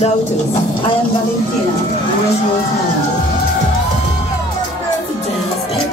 Lotus. I am Valentina, Rosewood's manager.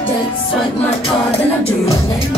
Eh, swipe my card, I do name.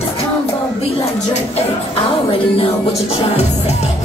This convo be like Drake. Ay, I already know what you're trying to say.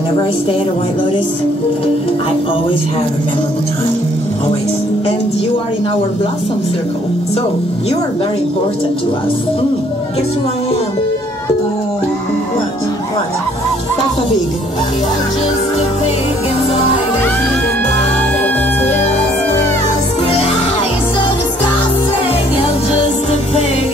Whenever I stay at a White Lotus, I always have a memorable time. Always. And you are in our Blossom Circle. So you are very important to us. Mm. Guess who I am? Uh, What? What? Peppa Pig.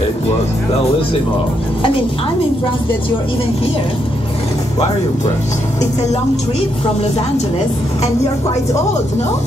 It was bellissimo. I mean, I'm impressed that you're even here. Why are you impressed? It's a long trip from Los Angeles, and you're quite old, no?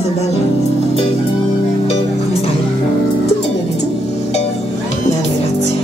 Isabella. Come stai? Tutto bene tu? Bene, grazie.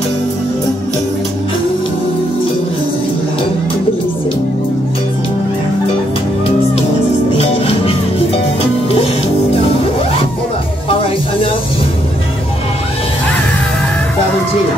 Bellissimo. Hold on. All right, enough. Valentina,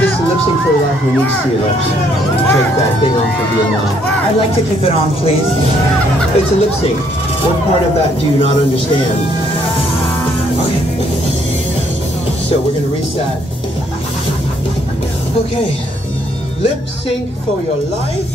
this is lip sync for your life. We need to see your lips. Take that thing off of your mouth. I'd like to keep it on, please. It's a lip sync. What part of that do you not understand? Okay. So we're gonna reset. Okay. Lip sync for your life.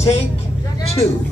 Take two.